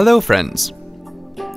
Hello friends!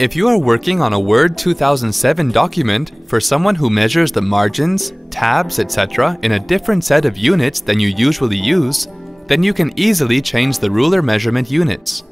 If you are working on a Word 2007 document for someone who measures the margins, tabs, etc. in a different set of units than you usually use, then you can easily change the ruler measurement units.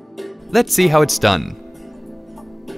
Let's see how it's done.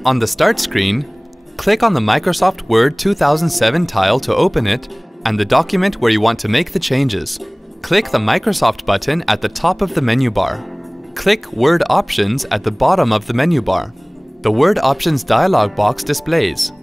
On the Start screen, click on the Microsoft Word 2007 tile to open it and the document where you want to make the changes. Click the Microsoft button at the top of the menu bar. Click Word Options at the bottom of the menu bar. The Word Options dialog box displays.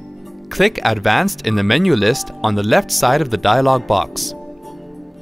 Click Advanced in the menu list on the left side of the dialog box.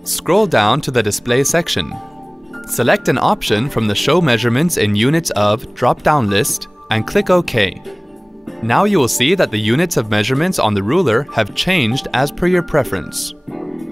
Scroll down to the Display section. Select an option from the Show Measurements in Units of drop-down list and click OK. Now you will see that the units of measurements on the ruler have changed as per your preference.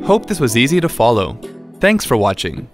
Hope this was easy to follow. Thanks for watching.